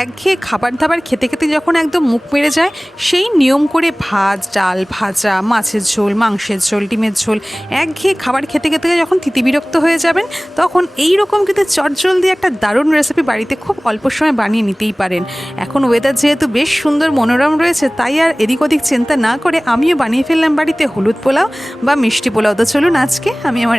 একঘেয়ে খাবার দাবার খেতে খেতে যখন একদম মুখ মেরে যায়, সেই নিয়ম করে ভাত, ডাল, ভাজা, মাছের ঝোল, মাংসের ঝোল, ডিমের ঝোল, একঘেয়ে খাবার খেতে খেতে যখন তিতিবিরক্ত হয়ে যাবেন, তখন এই রকম কিন্তু চটজলদি একটা দারুণ রেসিপি বাড়িতে খুব অল্প সময় বানিয়ে নিতেই পারেন। এখন ওয়েদার যেহেতু বেশ সুন্দর, মনোরম রয়েছে, তাই আর এদিক ওদিক চিন্তা না করে আমিও বানিয়ে ফেললাম বাড়িতে হলুদ পোলাও বা মিষ্টি পোলাও। তো চলুন আজকে আমি আমার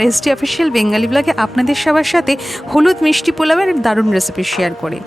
এসটি অফিসিয়াল বেঙ্গালি ব্লগে আপনাদের সবার সাথে হলুদ মিষ্টি পোলাওয়ের দারুণ রেসিপি শেয়ার করি।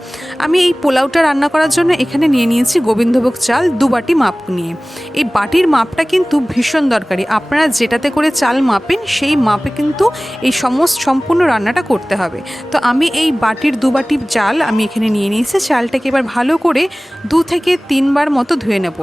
আমি এই পোলাওটা রান্না করার জন্য এখানে নিয়ে নিয়েছি গোবিন্দভোগ চাল দু বাটি মাপ নিয়ে। এই বাটির মাপটা কিন্তু ভীষণ দরকারি। আপনারা যেটাতে করে চাল মাপেন, সেই মাপে কিন্তু এই সমস্ত সম্পূর্ণ রান্নাটা করতে হবে। তো আমি এই বাটির দু বাটি চাল আমি এখানে নিয়ে নিয়েছি। চালটাকে এবার ভালো করে দু থেকে তিনবার মতো ধুয়ে নেব।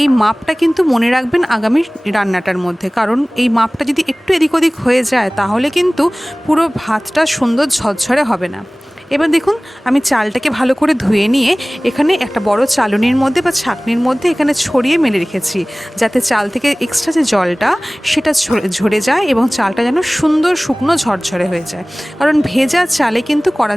এই মাপটা কিন্তু মনে রাখবেন আগামী রান্নাটার মধ্যে। কারণ এই মাপটা যদি একটু এদিক ওদিক হয়ে যায়, তাহলে কিন্তু পুরো ভাতটা সুন্দর ঝরঝরে হবে না। এবার দেখুন, আমি চালটাকে ভালো করে ধুয়ে নিয়ে এখানে একটা বড় চালনির মধ্যে বা ছাকনির মধ্যে এখানে ছড়িয়ে মেলে রেখেছি, যাতে চাল থেকে এক্সট্রা যে জলটা সেটা ঝরে- যায় এবং চালটা যেন সুন্দর শুকনো ঝরঝরে হয়ে যায়। কারণ ভেজা চালে কিন্তু করা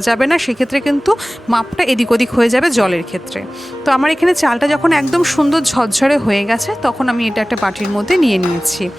যাবে না, সেক্ষেত্রে কিন্তু মাপটা এদিক ওদিক হয়ে যাবে জলের ক্ষেত্রে। তো আমার এখানে চালটা যখন একদম সুন্দর ঝরঝরে হয়ে গেছে, তখন আমি এটা একটা বাটির মধ্যে নিয়ে নিয়েছি।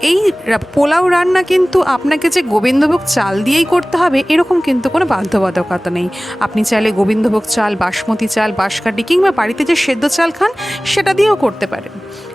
এই পোলাও রান্না কিন্তু আপনাকে যে গোবিন্দভোগ চাল দিয়েই করতে হবে, এরকম কিন্তু কোনো বাধ্যবাধকতা নেই। আপনি চাইলে গোবিন্দভোগ চাল, বাসমতি চাল, বাঁশকাঠি কিংবা বাড়িতে যে সেদ্ধ চাল খান, সেটা দিয়েও করতে পারেন।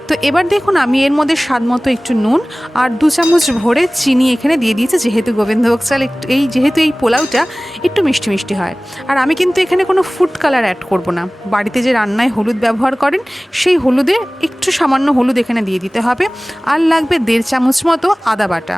তো এবার দেখুন, আমি এর মধ্যে স্বাদ মতো একটু নুন আর দু চামচ ভরে চিনি এখানে দিয়ে দিয়েছি, যেহেতু গোবিন্দভোগ চাল একটু এই, যেহেতু এই পোলাওটা একটু মিষ্টি মিষ্টি হয়। আর আমি কিন্তু এখানে কোনো ফুড কালার অ্যাড করব না। বাড়িতে যে রান্নায় হলুদ ব্যবহার করেন, সেই হলুদে একটু সামান্য হলুদ এখানে দিয়ে দিতে হবে। আর লাগবে দেড় চামচ মতো আদা বাটা।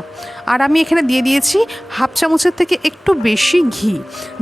আর আমি এখানে দিয়ে দিয়েছি হাফ চামচের থেকে একটু বেশি ঘি।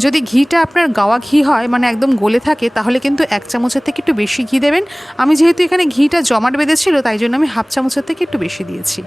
যদি ঘিটা আপনার গাওয়া ঘি হয় মানে একদম গলে থাকে, তাহলে কিন্তু এক চামচের থেকে একটু বেশি ঘি দেবেন। আমি যেহেতু এখানে ঘিটা জমাট বেঁধেছিল তাই জন্য আমি হাফ চামচের থেকে একটু বেশি দিয়েছি।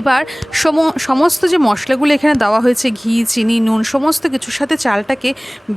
এবার সম, সমস্ত যে মশলাগুলো এখানে দেওয়া হয়েছে, ঘি, চিনি, নুন, সমস্ত কিছুর সাথে চালটাকে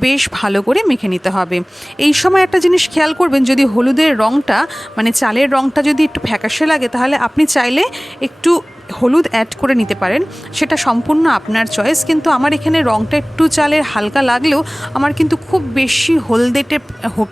বেশ ভালো করে মেখে নিতে হবে। এই সময় একটা জিনিস খেয়াল করবেন, যদি হলুদের রঙটা মানে চালের রঙটা যদি একটু ফ্যাকাশে লাগে, তাহলে আপনি চাইলে একটু হলুদ অ্যাড করে নিতে পারেন, সেটা সম্পূর্ণ আপনার চয়েস কিন্তু আমার এখানে রঙটা একটু চালের হালকা লাগলেও আমার কিন্তু খুব বেশি হলদেটে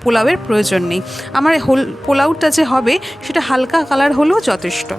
পোলাওয়ের প্রয়োজন নেই। আমার হোল, পোলাওটা যে হবে, সেটা হালকা কালার হলেও যথেষ্ট।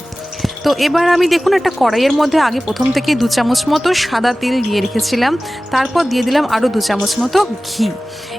তো এবার আমি দেখুন একটা কড়াইয়ের মধ্যে আগে প্রথম থেকে দু চামচ মতো সাদা তেল দিয়ে রেখেছিলাম। তারপর দিয়ে দিলাম আরও দু চামচ মতো ঘি।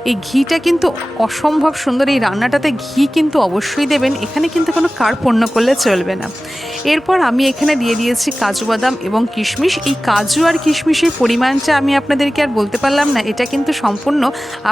এই ঘিটা কিন্তু অসম্ভব সুন্দর, এই রান্নাটাতে ঘি কিন্তু অবশ্যই দেবেন, এখানে কিন্তু কোনো কার্পণ্য করলে চলবে না। এরপর আমি এখানে দিয়ে দিয়েছি কাজু বাদাম এবং কিশমিশ। এই কাজু আর কিশমিশের পরিমাণটা আমি আপনাদেরকে আর বলতে পারলাম না, এটা কিন্তু সম্পূর্ণ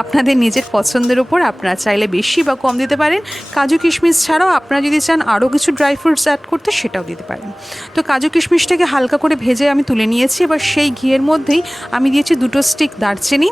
আপনাদের নিজের পছন্দের উপর। আপনারা চাইলে বেশি বা কম দিতে পারেন। কাজু কিশমিশ ছাড়াও আপনারা যদি চান আরও কিছু ড্রাই ফ্রুটস অ্যাড করতে, সেটাও দিতে পারেন। তো কাজু কিশমিশটাকে হালকা করে ভেজে আমি তুলে নিয়েছি। এবার সেই ঘিয়ের মধ্যেই আমি দিয়েছি দুটো স্টিক দারচিনি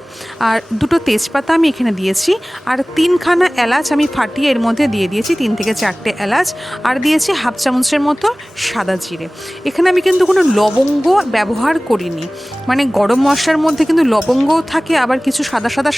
আর দুটো তেজপাতা আমি এখানে দিয়েছি। আর তিনখানা এলাচ আমি ফাটিয়ে এর মধ্যে দিয়ে দিয়েছি, তিন থেকে চারটে এলাচ। আর দিয়েছি হাফ চামচের মতো সাদা জিরে। এখানে আমি কিন্তু কোনো লবঙ্গ ব্যবহার করিনি। মানে গরম মশলার মধ্যে কিন্তু লবঙ্গও থাকে, আবার কিছু সাদা সাদা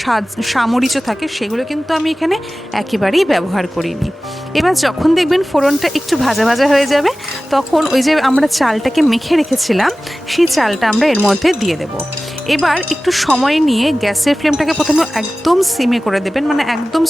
সামরিচও থাকে। সেগুলো কিন্তু আমি এখানে একেবারেই ব্যবহার করিনি। এবার যখন দেখবেন ফোড়নটা একটু ভাজা ভাজা হয়ে যাবে, তখন ওই যে আমরা চালটাকে মেখে রেখেছিলাম, সেই চালটা আমরা এর মধ্যে দিয়ে দেব। এবার একটু সময় নিয়ে গ্যাসের ফ্লেমটাকে প্রথমে একদম সিমে করে দেবেন মানে একদম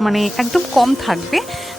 মানে একদম কম থাকবে।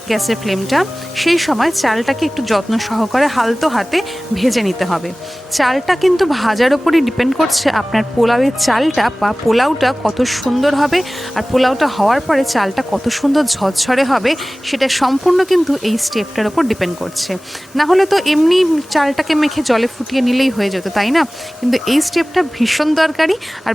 গ্যাসের ফ্লেমটা, সেই সময় চালটাকে একটু যত্ন সহকারে হালতো হাতে ভেজে নিতে হবে। চালটা কিন্তু ভাজার ওপরই ডিপেন্ড করছে আপনার পোলাওয়ের চালটা বা পোলাওটা কত সুন্দর হবে আর পোলাওটা হওয়ার পরে চালটা কত সুন্দর ঝরঝরে হবে, সেটা সম্পূর্ণ কিন্তু এই স্টেপটার ওপর ডিপেন্ড করছে। না হলে তো এমনি চালটাকে মেখে জলে ফুটিয়ে নিলেই হয়ে যেত, তাই না? কিন্তু এই স্টেপটা ভীষণ দরকারি আর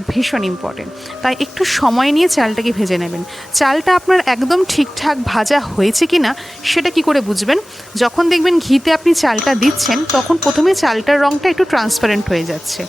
ভীষণ ইম্পর্টেন্ট তাই একটু সময় নিয়ে চালটাকে ভেজে নেবেন। চালটা আপনার একদম ঠিকঠাক ভাজা হয়েছে কি না, সেটা কি করে বুঝবেন? যখন দেখবেন ঘিতে আপনি চালটা দিচ্ছেন, তখন প্রথমে চালটার রঙটা একটু ট্রান্সপারেন্ট হয়ে যাচ্ছে।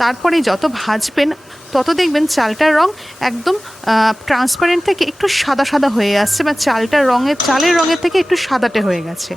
তারপরে যত ভাজবেন, তত দেখবেন চালটার রং একদম ট্রান্সপারেন্ট থেকে একটু সাদা সাদা হয়ে আসছে বা চালটার রঙের, চালের রঙের থেকে একটু সাদাটে হয়ে গেছে।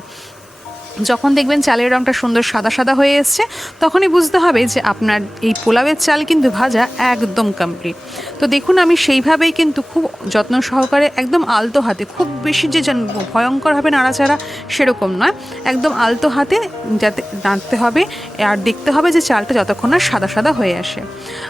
যখন দেখবেন চালের রঙটা সুন্দর সাদা সাদা হয়ে এসছে, তখনই বুঝতে হবে যে আপনার এই পোলাওয়ের চাল কিন্তু ভাজা একদম কমপ্লিট তো দেখুন, আমি সেইভাবেই কিন্তু খুব যত্ন সহকারে একদম আলতো হাতে, খুব বেশি যে যেন ভয়ঙ্করভাবে নাড়াচাড়া সেরকম নয়, একদম আলতো হাতে যাতে নাড়তে হবে আর দেখতে হবে যে চালটা যতক্ষণ না সাদা সাদা হয়ে আসে।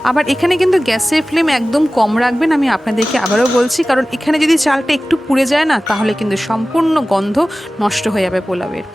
আবার এখানে কিন্তু গ্যাসের ফ্লেম একদম কম রাখবেন, আমি আপনাদেরকে আবারও বলছি, কারণ এখানে যদি চালটা একটু পুড়ে যায় না, তাহলে কিন্তু সম্পূর্ণ গন্ধ নষ্ট হয়ে যাবে পোলাওয়ের।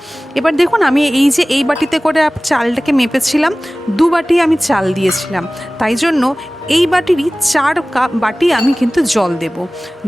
এবার দেখুন, আমি এই যে এই বাটিতে করে চালটাকে মেপেছিলাম, দু বাটি আমি চাল দিয়েছিলাম। তাই জন্য এই বাটিরই চার কাপ বাটি আমি কিন্তু জল দেব।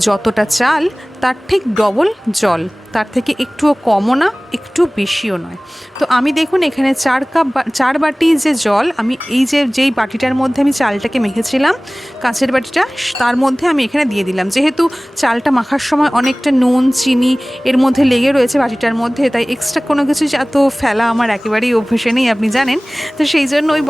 যতটা চাল, তার ঠিক ডবল জল। তার থেকে একটুও কমও না একটু বেশিও নয়। তো আমি দেখুন, এখানে চার কাপ চার বাটি যে জল, আমি এই যে, যেই বাটিটার মধ্যে আমি চালটাকে মেখেছিলাম, কাঁচের বাটিটা, তার মধ্যে আমি এখানে দিয়ে দিলাম। যেহেতু চালটা মাখার সময় অনেকটা নুন, চিনি, এর মধ্যে লেগে রয়েছে বাটিটার মধ্যে, তাই এক্সট্রা কোনো কিছু এত ফেলা আমার একেবারেই অভ্যেসে নেই, আপনি জানেন। তো সেই জন্য ওই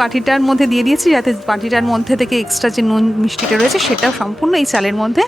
বাটিটার মধ্যে দিয়ে দিয়েছি, যাতে বাটিটার মধ্যে থেকে এক্সট্রা যে নুন মিষ্টিটা রয়েছে সেটাও সম্পূর্ণ এই চালের মধ্যে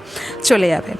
চলে যাবে।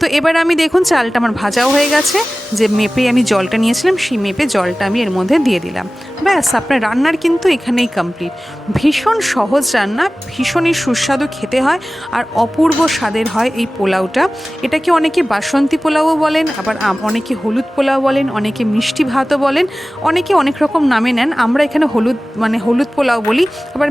তো এবার আমি দেখুন চালটা আমার ভাজাও হয়ে গেছে। যে মেপে আমি জলটা নিয়েছিলাম, সেই মেপে জলটা আমি এর মধ্যে দিয়ে দিলাম। ব্যাস, আপনার রান্নার কিন্তু এখানেই কমপ্লিট ভীষণ সহজ রান্না, ভীষণই সুস্বাদু খেতে হয়, আর অপূর্ব স্বাদের হয় এই পোলাওটা। এটাকে অনেকে বাসন্তী পোলাও বলেন, আবার অনেকে হলুদ পোলাও বলেন, অনেকে মিষ্টি ভাতও বলেন, অনেকে অনেক রকম নামে নেন। আমরা এখানে হলুদ মানে হলুদ পোলাও বলি, আবার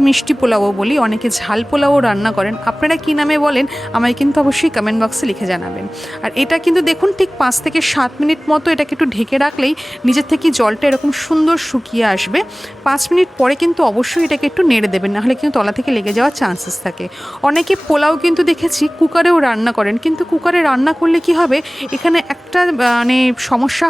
মিষ্টি পোলাও বলি, অনেকে ঝাল পোলাও রান্না করেন। আপনারা কী নামে বলেন, আমায় কিন্তু অবশ্যই কমেন্ট বক্সে লিখে জানাবেন। আর এটা কিন্তু দেখুন, ঠিক পাঁচ থেকে সাত মিনিট মতো এটাকে একটু ঢেকে রাখলেই, নিজের থেকে জলটা এরকম সুন্দর শুকিয়ে আসবে। পাঁচ মিনিট পরে কিন্তু অবশ্যই এটাকে একটু নেড়ে দেবেন, নাহলে কিন্তু তলা থেকে লেগে যাওয়ার চান্সেস থাকে। অনেকে পোলাও কিন্তু দেখেছি কুকারেও রান্না করেন, কিন্তু কুকারে রান্না করলে কি হবে? এখানে একটা মানে সমস্যা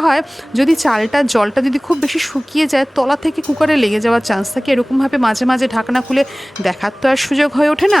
হয়, যদি চালটা, জলটা যদি খুব বেশি শুকিয়ে যায়, তলা থেকে কুকারে লেগে যাওয়ার চান্স থাকে। এরকমভাবে মাঝে মাঝে ঢাকনা খুলে দেখার তো আর সুযোগ হয়ে ওঠে না।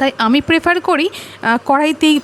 তাই আমি প্রেফার করি কড়াইতেই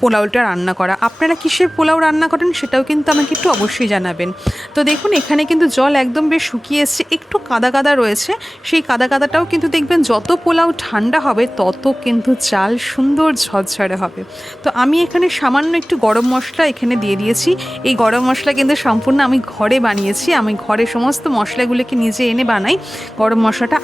পোলাওটা রান্না করা। আপনারা কিসের পোলাও রান্না করেন সেটাও কিন্তু আমাকে একটু অবশ্যই জানাবেন। তো দেখুন, এখানে কিন্তু জল একদম বেশ শুকিয়ে এসছে, একটু কাদা কাদা রয়েছে। সেই কাদা কাদাটাও কিন্তু দেখবেন যত পোলাও ঠান্ডা হবে, তত কিন্তু চাল সুন্দর ঝরঝরে হবে। তো আমি এখানে সামান্য একটু গরম মশলা এখানে দিয়ে দিয়েছি। এই গরম মশলা কিন্তু সম্পূর্ণ আমি ঘরে বানিয়েছি। আমি ঘরে সমস্ত মশলাগুলোকে নিজে এনে বানাই। গরম মশলাটা,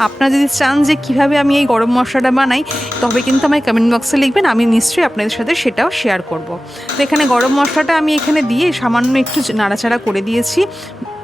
আপনারা যদি চান যে কীভাবে আমি এই গরম মশলাটা বানাই, তবে কিন্তু আমায় কমেন্ট বক্সে লিখবেন, আমি নিশ্চয়ই আপনাদের সাথে সেটাও শেয়ার করব। তো এখানে গরম মশলাটা আমি এখানে দিয়ে সামান্য একটু নাড়াচাড়া করে দিয়েছি।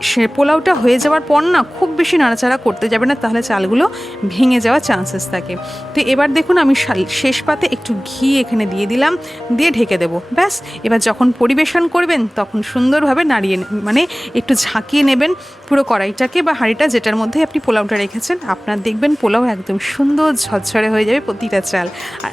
সে পোলাওটা হয়ে যাওয়ার পর না খুব বেশি নাড়াচাড়া করতে যাবে না, তাহলে চালগুলো ভেঙে যাওয়ার চান্সেস থাকে। তো এবার দেখুন আমি শেষ পাতে একটু ঘি এখানে দিয়ে দিলাম, দিয়ে ঢেকে দেবো। ব্যাস, এবার যখন পরিবেশন করবেন তখন সুন্দরভাবে নাড়িয়ে মানে একটু ঝাঁকিয়ে নেবেন পুরো কড়াইটাকে বা হাঁড়িটা যেটার মধ্যে আপনি পোলাওটা রেখেছেন। আপনার দেখবেন পোলাও একদম সুন্দর ঝরঝরে হয়ে যাবে প্রতিটা চাল।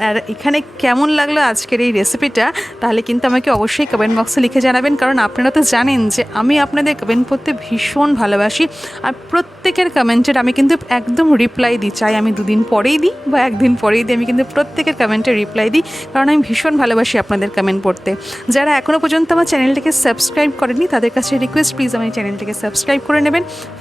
আর এখানে কেমন লাগল আজকের এই রেসিপিটা তাহলে কিন্তু আমাকে অবশ্যই কমেন্ট বক্সে লিখে জানাবেন। কারণ আপনারা তো জানেন যে আমি আপনাদের কমেন্ট পড়তে ভীষণ ভালোবাসি। আর প্রত্যেকের কমেন্টের আমি কিন্তু একদম রিপ্লাই দিই। চাই আমি দুদিন পরেই দিই বা একদিন পরেই দিই। আমি কিন্তু প্রত্যেকের কমেন্টে রিপ্লাই দিই। কারণ আমি ভীষণ ভালোবাসি আপনাদের কমেন্ট পড়তে। যারা এখনও পর্যন্ত আমার চ্যানেলটাকে সাবস্ক্রাইব করেনি তাদের কাছে রিকোয়েস্ট প্লিজ আমার চ্যানেলটাকে সাবস্ক্রাইব করে নেবেন।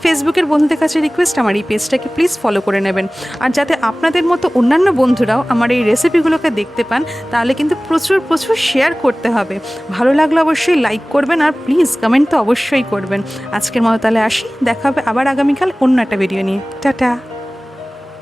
ফেসবুকের বন্ধুদের কাছে রিকোয়েস্ট আমার এই পেজটাকে প্লিজ ফলো করে নেবেন। আর যাতে আপনাদের মতো অন্যান্য বন্ধুরাও আমার এই রেসিপিগুলোকে দেখতে পান, তাহলে কিন্তু প্রচুর প্রচুর শেয়ার করতে হবে। ভালো লাগলে অবশ্যই লাইক করবেন আর প্লিজ কমেন্ট তো অবশ্যই করবেন। আজকের মতো তাহলে আসি দেখা হবে আবার আগামীকাল অন্য একটা ভিডিও নিয়ে। টাটা।